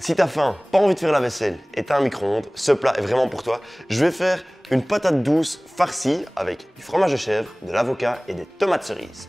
Si t'as faim, pas envie de faire la vaisselle et t'as un micro-ondes, ce plat est vraiment pour toi. Je vais faire une patate douce farcie avec du fromage de chèvre, de l'avocat et des tomates cerises.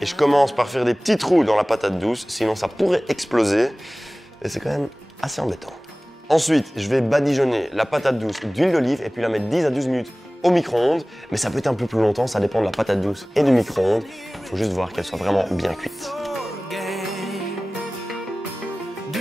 Et je commence par faire des petits trous dans la patate douce, sinon ça pourrait exploser. Et c'est quand même assez embêtant. Ensuite, je vais badigeonner la patate douce d'huile d'olive et puis la mettre 10 à 12 minutes au micro-ondes. Mais ça peut être un peu plus longtemps, ça dépend de la patate douce et du micro-ondes. Il faut juste voir qu'elle soit vraiment bien cuite. Je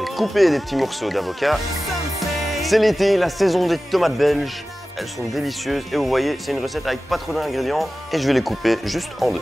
vais couper des petits morceaux d'avocat. C'est l'été, la saison des tomates belges. Elles sont délicieuses et vous voyez, c'est une recette avec pas trop d'ingrédients et je vais les couper juste en deux.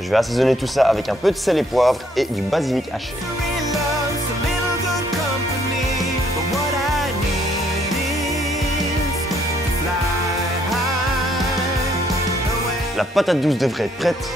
Je vais assaisonner tout ça avec un peu de sel et poivre et du basilic haché. La patate douce devrait être prête.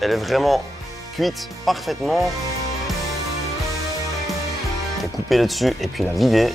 Elle est vraiment cuite parfaitement. Je couper là-dessus et puis la vider.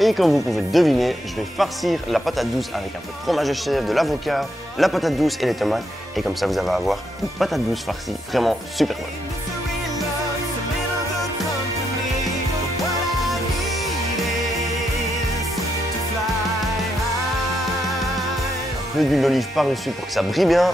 Et comme vous pouvez deviner, je vais farcir la patate douce avec un peu de fromage de chèvre, de l'avocat, la patate douce et les tomates. Et comme ça, vous allez avoir une patate douce farcie vraiment super bonne. Un peu d'huile d'olive par-dessus pour que ça brille bien.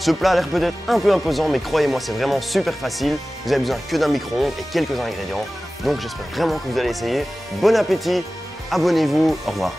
Ce plat a l'air peut-être un peu imposant, mais croyez-moi, c'est vraiment super facile. Vous avez besoin que d'un micro-ondes et quelques ingrédients. Donc j'espère vraiment que vous allez essayer. Bon appétit, abonnez-vous, au revoir.